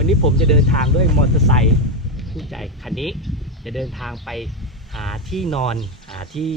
วันนี้ผมจะเดินทางด้วยมอเตอร์ไซค์คู่ใจคันนี้ จะเดินทางไปหาที่นอน หาที่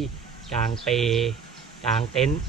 กลางเปกลางเต็นท์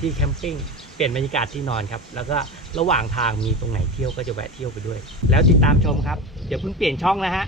ที่แคมปิ้งเปลี่ยนบรรยากาศที่นอนครับ แล้วก็ระหว่างทางมีตรงไหนเที่ยวก็จะแวะเที่ยวไปด้วย แล้วติดตามชมครับเดี๋ยวเพิ่งเปลี่ยนช่องนะฮะ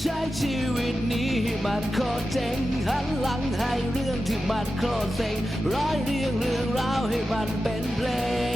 ใช้ชีวิตนี้มันโคตรเจ๋งหันหลังให้เรื่องที่มันโคตรเซ็งร้อยเรียงเรื่องราวให้มันเป็นเพลง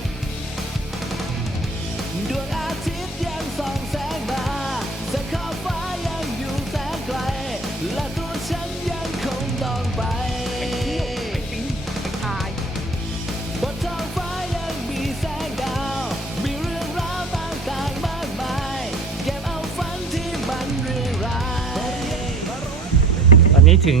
นนี้ถึง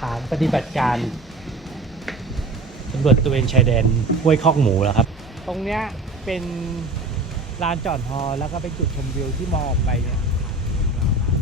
ฐานปฏิบัติการตำรวจตระเวนชายแดนห้วยคอกหมูแล้วครับ ตรงเนี้ยเป็นลานจอดฮอแล้วก็เป็นจุดชมวิวที่มองออกไปเนี่ย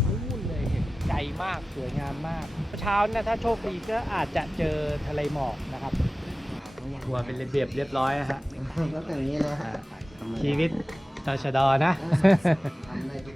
นู่นเลยเห็นใจมากสวยงามมาก เช้านะถ้าโชคดีก็อาจจะเจอทะเลหมอกนะครับทัวร์เป็นระเบียบเรียบร้อยนะฮะแล้วแต่นี้นะอ่าธรรมดาชีวิตตชดนะ ทำได้ทุก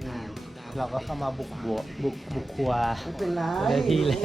งาน เราก็เข้ามาบุกบัวบุกบุกครัวไม่เป็นไรได้ที่เลย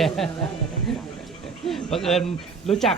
บังเอิญรู้จัก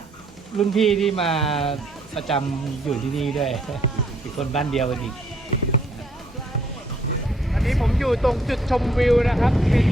รุ่นพี่ที่มาประจำอยู่ที่นี่ด้วย อีกคนบ้านเดียวกันอีก อันนี้ผมอยู่ตรงจุดชมวิวนะครับเป็น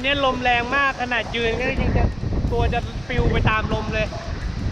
นนี้ลมแรงมากขนาดยืนก็ยังจะตัวจะปิวไปตามลมเลย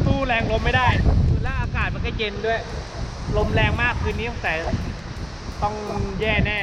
สู้แรงลมไม่ได้แล้วอากาศมันก็เย็นด้วย ลมแรงมากคืนนี้สงสัยต้องแย่แน่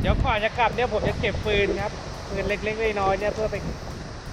เดี๋ยวก่อนจะกลับเนี่ยผมจะเก็บฟืนครับฟืนเล็กๆน้อยๆเนี่ยเพื่อไป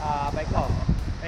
อ่าไปก่อไป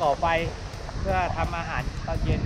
ก่อไฟเพื่อทำอาหารตอนเย็น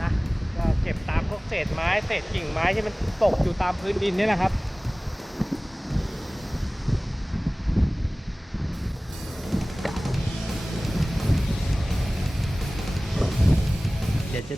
นะก็เก็บตามพวกเศษไม้เศษกิ่งไม้ที่มันตกอยู่ตามพื้นดินนี่นะครับ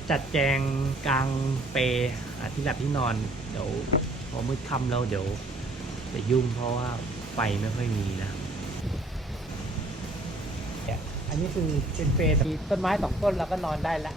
จะจัดแจงกลางเปหาที่หลับที่นอน เดี๋ยวพอมืดค่ำแล้วเดี๋ยวจะยุ่งเพราะว่าไฟไม่ค่อยมีนะเนี่ยอันนี้คือเป็นเปมีต้นไม้สองต้นเราก็นอนได้ละ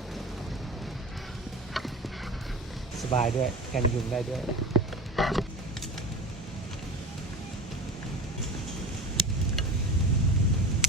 สบายด้วยกันยุงได้ด้วย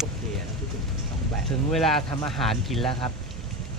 โอเคนะพี่ถึงสองแบบถึงเวลาทำอาหารกินแล้วครับ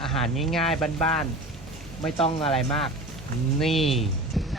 อาหารง่ายๆบ้านๆไม่ต้องอะไรมาก นี่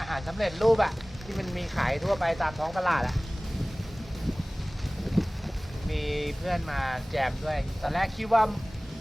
อาหารสำเร็จรูปอะที่มันมีขายทั่วไปตามท้องตลาดอะมีเพื่อนมาแจมด้วยตอนแรกคิดว่า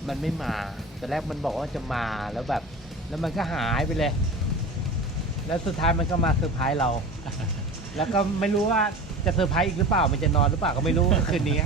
มันไม่มาตอนแรกมันบอกว่าจะมาแล้วแบบ แล้วมันก็หายไปเลย แล้วสุดท้ายมันก็มาเซอร์ไพรส์เรา แล้วก็ไม่รู้ว่าจะเซอร์ไพรส์อีกหรือเปล่า มันจะนอนหรือเปล่าก็ไม่รู้คืนนี้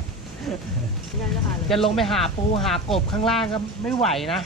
จะลงไปหาปูหากบข้างล่างก็ไม่ไหวนะ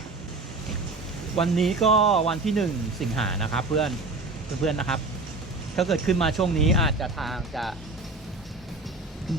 วันนี้ก็วันที่หนึ่งสิงหานะครับ เพื่อนเพื่อนๆนะครับ ถ้าเกิดขึ้นมาช่วงนี้อาจจะทางจะ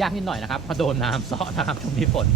ยากนิดหน่อยนะครับเพราะโดนน้ำซ้อนะครับช่วงนี้ฝน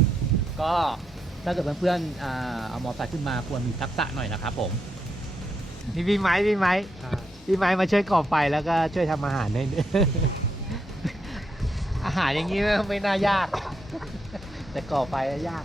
ก็ถ้าเกิดเพื่อนๆอ่าเอามอเตอร์ไซค์ขึ้นมาควรมีทักษะหน่อยนะครับ ผม นี่พี่ไม้พี่ไม้พี่ไม้มาช่วยก่อไฟแล้วก็ช่วยทำอาหารให้ด้วยอาหารอย่างนี้ไม่น่ายาก แต่ก่อไฟอะยาก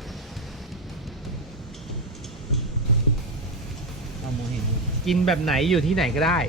เอามูหินกินแบบไหนอยู่ที่ไหนก็ได้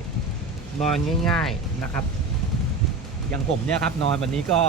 นอนง่าย ๆนะครับ อย่างผมเนี่ยครับนอนวันนี้ก็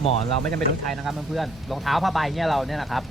หมอนเราไม่จำเป็นต้องใช้นะครับเพื่อนๆรองเท้าผ้าใบเนี่ยเราเนี่ยนะครับ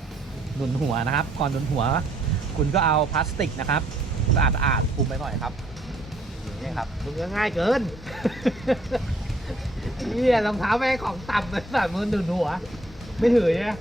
หนุนหัวนะครับ ก่อนหนุนหัว คุณก็เอาพลาสติกนะครับสะอาดอาดๆคลุมไปหน่อยครับอย่างนี้ครับ มึงก็ง่ายเกินเฮียรองเท้าแม่งของต่ำเลยแบบมือหนุนหัว ไม่ถือใช่ไหม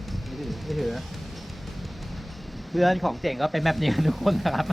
ไม่ถือ เพื่อนของเจ๋งก็เป็นแบบนี้กันทุกคนนะครับ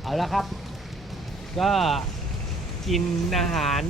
เอาละครับ ก็กินอาหาร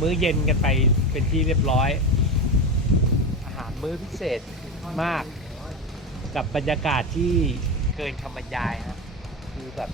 มื้อเย็นกันไปเป็นที่เรียบร้อย อาหารมื้อพิเศษมาก กับบรรยากาศที่เกินคำบรรยายฮะคือแบบ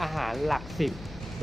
อาหารหลักสิบ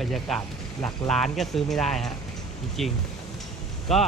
บรรยากาศหลักล้านก็ซื้อไม่ได้ฮะจริงๆ ก็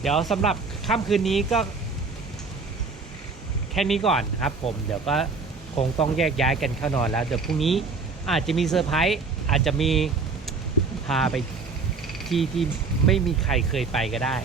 เดี๋ยวสำหรับค่ำคืนนี้ก็ แค่นี้ก่อนครับผมเดี๋ยวก็คงต้องแยกย้ายกันเข้านอนแล้ว เดี๋ยวพรุ่งนี้อาจจะมีเซอร์ไพรส์อาจจะมีพาไปที่ที่ไม่มีใครเคยไปก็ได้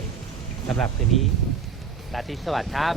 สำหรับคืนนี้ราตรีสวัสดิ์ครับ